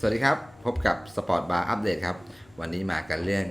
สวัสดีครับ พบกับสปอร์ตบาร์อัปเดตครับ วันนี้มากันเรื่อง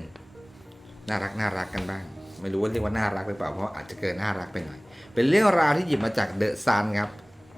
น่ารักน่ารักกันบ้าง ไม่รู้ว่าเรียกว่าน่ารักหรือเปล่าเพราะอาจจะเกินน่ารักไปหน่อย เป็นเรื่องราวที่หยิบมาจากเดอะซันครับ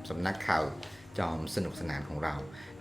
สำนักข่าวจอมสนุกสนานของเรา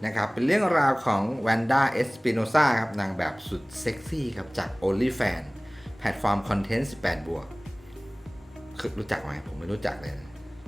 นะครับ เป็นเรื่องราวของแวนด้าเอสปิโนซาครับนางแบบสุดเซ็กซี่ครับจาก OnlyFan แพลตฟอร์มคอนเทนต์18 บวกคือรู้จักไหมผมไม่รู้จักเลย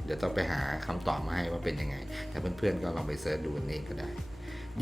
เดี๋ยวต้องไปหาคำตอบมาให้ว่าเป็นยังไง ถ้าเพื่อนๆก็ลองไปเสิร์ชดูนเองก็ได้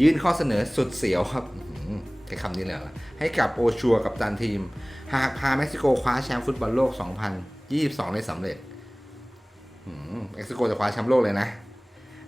ยื่นข้อเสนอสุดเสียวครับใช้คำนี้เลยให้กับโอชัวกับตันทีม หากพาเม็กซิโกคว้าแชมป์ฟุตบอลโลก 2022 ได้สำเร็จเม็กซิโกจะคว้าแชมป์โลกเลยนะ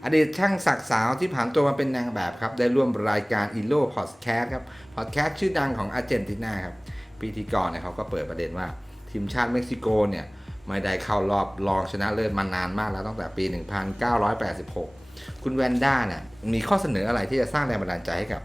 อดีตช่างศักดิ์สาวที่ผ่านตัวมาเป็นนางแบบครับ ได้ร่วมรายการอีโ o พอดแคสต์ครับพอดแคสต์ชื่อดังของอาร์เจนตินาครับพิธีกรเนี่ยเขาก็เปิดประเด็นว่า ทีมชาติเม็กซิโกเนี่ยไม่ได้เข้ารอบรองชนะเลิศมานานมากแล้วตั้งแต่ปี 1986 คุณแวนด้าเนี่ยมีข้อเสนออะไรที่จะสร้างแรงบันดาลใจให้กับ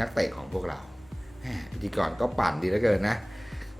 นักเตะของพวกเราพิธีกรก็ปั่นดีเหลือเกินนะ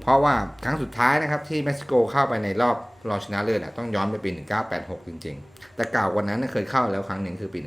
เพราะว่าครั้งสุดท้ายนะครับที่เม็กซิโกเข้าไปในรอบรองชนะเลิศต้องย้อนไปปี 1986 จริง ๆ แต่เก่ากว่านั้นนะเคยเข้าแล้วครั้งหนึ่งคือปี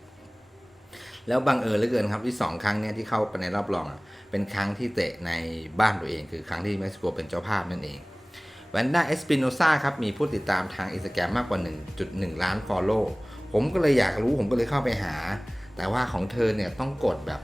1970 แล้วบังเอิญเหลือเกินครับที่ 2 ครั้งเนี่ยที่เข้าไปในรอบรองเป็นครั้งที่เตะในบ้านตัวเอง คือครั้งที่เม็กซิโกเป็นเจ้าภาพนั่นเองแวนด้าเอสปิโนซาครับมีผู้ติดตามทางอินสตาแกรมมากกว่า 1.1 ล้านฟอลโล่ ผมก็เลยอยากรู้ผมก็เลยเข้าไปหา แต่ว่าของเธอเนี่ยต้องกดแบบ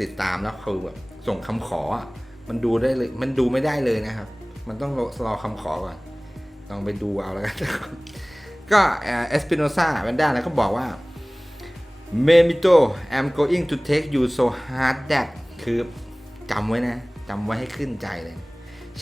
ติดตามแล้วคือแบบส่งคำขอ มันดูได้เลยมันดูไม่ได้เลยนะครับ มันต้องรอรอคำขอก่อนลองไปดูเอาแล้วกันก็เอสปิโนซาแวนด้าแล้วก็บอกว่าเมมิโต I'm going to take you so hard that คือจำไว้นะจำไว้ให้ขึ้นใจเลย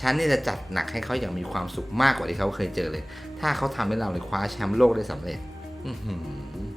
ฉันนี่จะจัดหนักให้เขาอย่างมีความสุขมากกว่าที่เขาเคยเจอเลย ถ้าเขาทำให้เราเลยคว้าแชมป์โลกได้สำเร็จ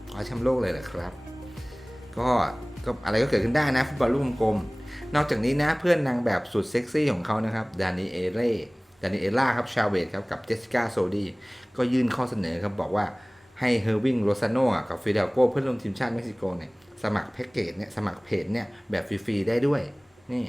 คว้าแชมป์โลกเลยเหรอครับ ก็ก็อะไรก็เกิดขึ้นได้นะฟุตบอลลูกกลม นอกจากนี้นะเพื่อนนางแบบสุดเซ็กซี่ของเขานะครับดานิเอเล่ดานิเอล่าครับชาเวตครับกับเจสสิก้าโซดีก็ยื่นข้อเสนอครับบอกว่าให้เฮอร์วิงโรซาโนกับฟิเดลโกเพื่อนร่วมทีมชาติเม็กซิโกเนี่ยสมัครแพ็กเกจเนี่ยสมัครเพจเนี่ยแบบฟรีๆได้ด้วย นี่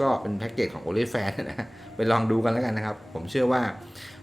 ก็เป็นแพ็กเกจของ o อ l y f a n นะ ไปลองดูกันแล้วกันนะครับ ผมเชื่อว่า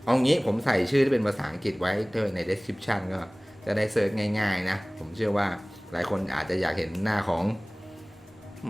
เอางี้ผมใส่ชื่อที่เป็นภาษาอังกฤษไว้ใน description ก็ จะได้เซิร์ชง่ายๆนะ ผมเชื่อว่าหลายคนอาจจะอยากเห็นหน้าของ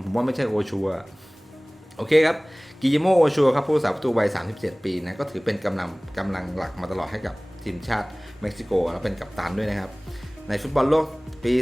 ผมว่าไม่ใช่โอชัวโอเคครับกิโมโอชัวครับผู้สาประตูวัย 37 ปีนะก็ถือเป็นกำลังกำลังหลักมาตลอดให้กับทีมชาติเม็กซิโก แล้วเป็นกัปตันด้วยนะครับ ในฟุตบอลโลกปี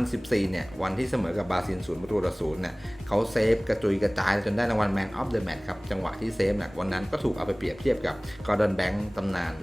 2014 เนี่ย วันที่เสมอกับบราซิลศูนย์ประตูต่อศูนย์เนี่ยเขาเซฟกระจุยกระจายจนได้รางวัล Man of the Match ครับ จังหวะที่เซฟเนี่ยวันนั้นก็ถูกเอาไปเปรียบเทียบกับกอร์ดอนแบงค์ตำนาน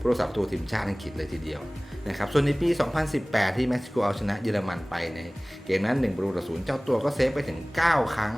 ผู้รักษาประตูทีมชาติอังกฤษเลยทีเดียวนะครับส่วนในปี 2018 ที่เม็กซิโกเอาชนะเยอรมันไปในเกมนั้น1ประตูต่อศูนย์เจ้าตัวก็เซฟไปถึง 9 ครั้ง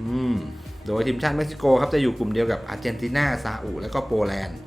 อืมโดยทีมชาติเม็กซิโกครับจะอยู่กลุ่มเดียวกับอาร์เจนตินาซาอุและก็โปแลนด์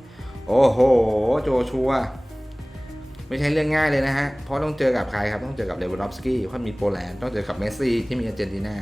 โอ้โหโจชัวไม่ใช่เรื่องง่ายเลยนะฮะ เพราะต้องเจอกับใครครับต้องเจอกับเลวานอฟสกี้เพราะมีโปแลนด์ต้องเจอกับเมสซี่ที่มีอาร์เจนตินา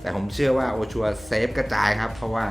แต่ผมเชื่อว่าโอชัวเซฟกระจายครับ เพราะว่า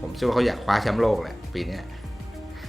ผมเชื่อว่าเขาอยากคว้าแชมป์โลกแหละปีนี้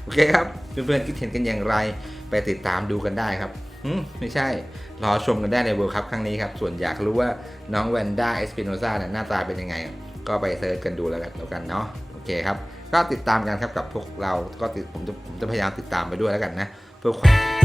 โอเคครับ เพื่อนๆคิดเห็นกันอย่างไร ไปติดตามดูกันได้ครับหืมไม่ใช่ รอชมกันได้ในเวิร์คัพครั้งนี้ครับ ส่วนอยากรู้ว่าน้องแวนด้าเอสปิโนซาเนี่ยหน้าตาเป็นยังไง ก็ไปเซิร์ชกันดูแล้วกันแล้วกันเนาะโอเคครับ ก็ติดตามกันครับกับพวกเราก็ติดผมจะผมจะพยายามติดตามไปด้วยแล้วกันนะ เพื่อความ